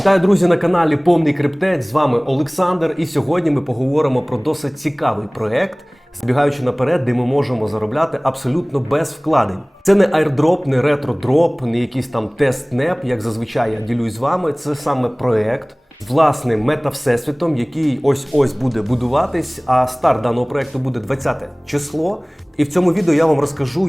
Вітаю, друзі, на каналі Повний Криптець. З вами Олександр. І сьогодні ми поговоримо про досить цікавий проект, збігаючи наперед, де ми можемо заробляти абсолютно без вкладень. Це не airdrop, не ретродроп, не якийсь там тест-неп, як зазвичай я ділюсь з вами. Це саме проект. з Власним мета-всесвітом, який ось ось буде будуватись. А старт даного проекту буде 20 число. І в цьому відео я вам розкажу,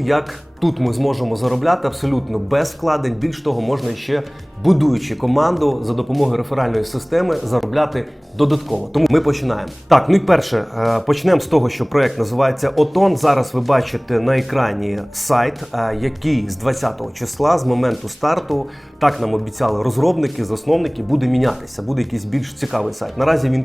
як тут ми зможемо заробляти абсолютно без вкладень. Більш того, можна ще будуючи команду за допомогою реферальної системи заробляти додатково. Тому ми починаємо. Так, ну і перше, е, почнемо з того, що проект називається Отон. Зараз ви бачите на екрані сайт, е, який з 20 числа, з моменту старту, так нам обіцяли розробники, засновники, буде мінятися. Буде якийсь більш цікавий сайт. Наразі він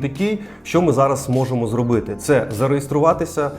такий, що ми зараз можемо зробити. Це зареєструватися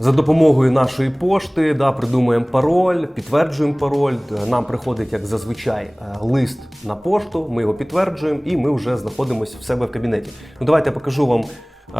за допомогою нашої пошти, да, придумуємо пароль, підтверджуємо пароль. Нам приходить, як зазвичай, е, лист на пошту. Ми його підтверджуємо, і ми вже знаходимося в себе в кабінеті. Ну, давайте я покажу вам.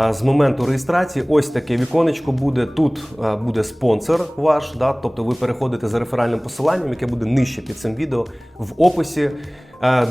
е, З моменту реєстрації ось таке віконечко буде. Тут е, буде спонсор ваш, да, тобто ви переходите за реферальним посиланням, яке буде нижче під цим відео в описі.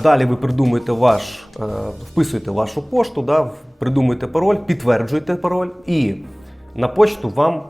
Далі ви придумуєте ваш, вписуєте вашу пошту, да, придумуєте пароль, підтверджуєте пароль, і на почту вам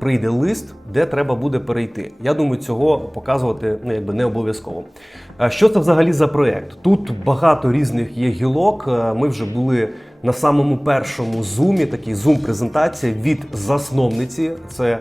прийде лист, де треба буде перейти. Я думаю, цього показувати ну, якби не обов'язково. Що це взагалі за проект? Тут багато різних є гілок. Е, Ми вже були на самому першому зумі, такий зум-презентація від засновниці. Це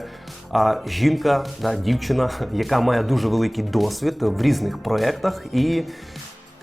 а, жінка, да, дівчина, яка має дуже великий досвід в різних проєктах. І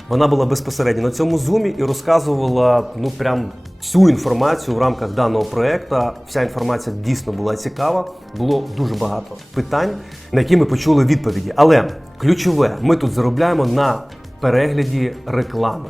вона була безпосередньо на цьому зумі і розказувала ну прям всю інформацію в рамках даного проекту. Вся інформація дійсно була цікава. Було дуже багато питань, на які ми почули відповіді. Але ключове, ми тут заробляємо на перегляді реклами.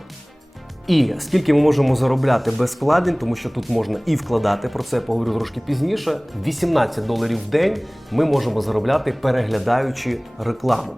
І скільки ми можемо заробляти без вкладень, тому що тут можна і вкладати, про це я поговорю трошки пізніше. 18 доларів в день ми можемо заробляти переглядаючи рекламу.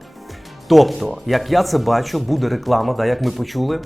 Тобто, як я це бачу, буде реклама, да, як ми почули,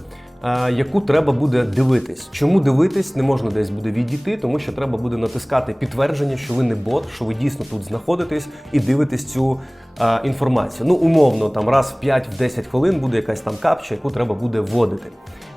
е, яку треба буде дивитись. Чому дивитись не можна десь буде відійти, тому що треба буде натискати підтвердження, що ви не бот, що ви дійсно тут знаходитесь і дивитесь цю е, інформацію. Ну, умовно, там раз в 5-10 хвилин буде якась там капча, яку треба буде вводити.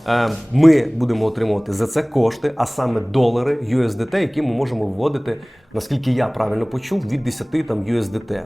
Е, Ми будемо отримувати за це кошти, а саме долари USDT, які ми можемо вводити, наскільки я правильно почув, від 10 там USDT.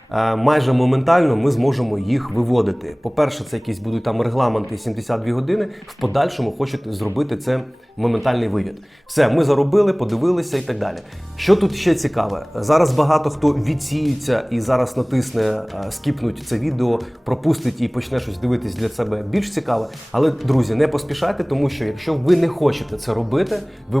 Е, Майже моментально ми зможемо їх виводити. По-перше, це якісь будуть там регламенти 72 години. В подальшому хочете зробити це моментальний вивід. Все, ми заробили, подивилися і так далі. Що тут ще цікаве? Зараз багато хто відсіюється і зараз натисне е, скіпнуть це відео, пропустить і почне щось дивитись для себе більш цікаве. Але друзі, не поспішайте, тому що якщо ви не хочете це робити, ви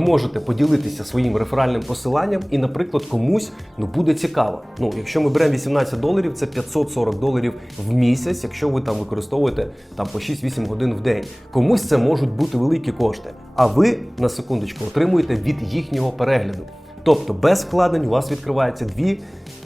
можете поділитися своїм реферальним посиланням, і, наприклад, комусь ну буде цікаво. Ну, якщо ми беремо 18 доларів, це 540 доларів в місяць, якщо ви там використовуєте там по 6-8 годин в день. Комусь це можуть бути великі кошти. А ви на секундочку отримуєте від їхнього перегляду. Тобто без вкладень у вас відкриваються дві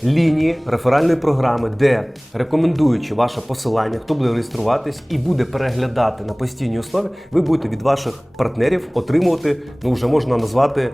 лінії реферальної програми, де рекомендуючи ваше посилання, хто буде реєструватись і буде переглядати на постійній основі, ви будете від ваших партнерів отримувати, ну вже можна назвати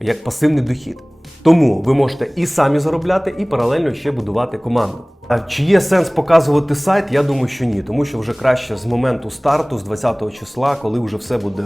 як пасивний дохід. Тому ви можете і самі заробляти, і паралельно ще будувати команду. А чи є сенс показувати сайт? Я думаю, що ні, тому що вже краще з моменту старту, з 20-го числа, коли вже все буде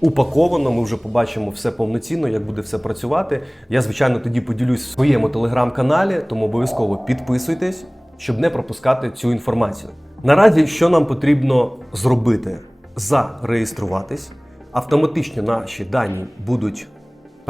упаковано, ми вже побачимо все повноцінно, як буде все працювати. Я, звичайно, тоді поділюсь в своєму телеграм-каналі, тому обов'язково підписуйтесь, щоб не пропускати цю інформацію. Наразі що нам потрібно зробити? Зареєструватись. Автоматично наші дані будуть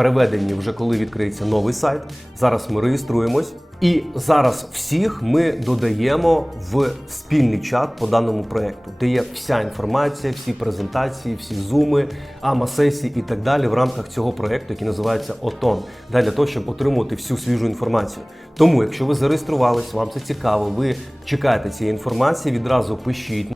переведені вже коли відкриється новий сайт. Зараз ми реєструємось. І зараз всіх ми додаємо в спільний чат по даному проекту, де є вся інформація, всі презентації, всі зуми, ама-сесії і так далі в рамках цього проекту, який називається ОТОН, для того, щоб отримувати всю свіжу інформацію. Тому, якщо ви зареєструвались, вам це цікаво, ви чекаєте цієї інформації, відразу пишіть.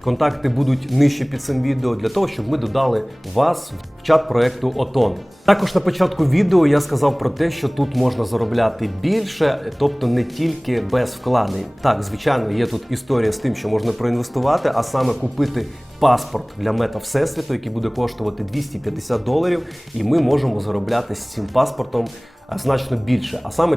Контакти будуть нижче під цим відео для того, щоб ми додали вас чат проекту ОТОН. Також на початку відео я сказав про те, що тут можна заробляти більше, тобто не тільки без вкладень. Так, звичайно, є тут історія з тим, що можна проінвестувати, а саме купити паспорт для мета Всесвіту, який буде коштувати 250 доларів, і ми можемо заробляти з цим паспортом значно більше, а саме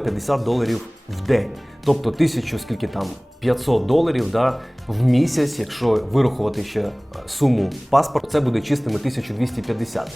50 доларів в день. Тобто тисячу, скільки там 500 доларів да, в місяць, якщо вирахувати ще е, суму паспорту, це буде чистими 1250.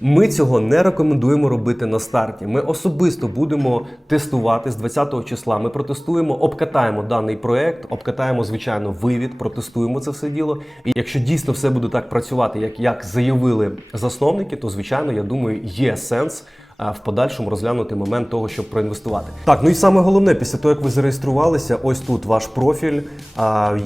Ми цього не рекомендуємо робити на старті. Ми особисто будемо тестувати з 20-го числа. Ми протестуємо, обкатаємо даний проект, обкатаємо, звичайно, вивід, протестуємо це все діло. І якщо дійсно все буде так працювати, як, як заявили засновники, то звичайно, я думаю, є сенс в подальшому розглянути момент того, щоб проінвестувати. Так, ну і саме головне, після того, як ви зареєструвалися, ось тут ваш профіль.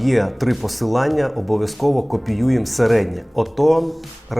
Є три посилання, обов'язково копіюємо середнє. Ото. А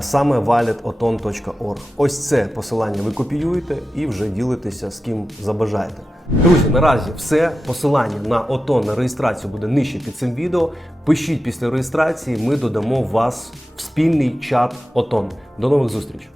саме wallet.oton.org. Ось це посилання ви копіюєте і вже ділитеся з ким забажаєте. Друзі, наразі все. Посилання на ОТОН на реєстрацію буде нижче під цим відео. Пишіть після реєстрації, ми додамо вас в спільний чат ОТОН. До нових зустрічей!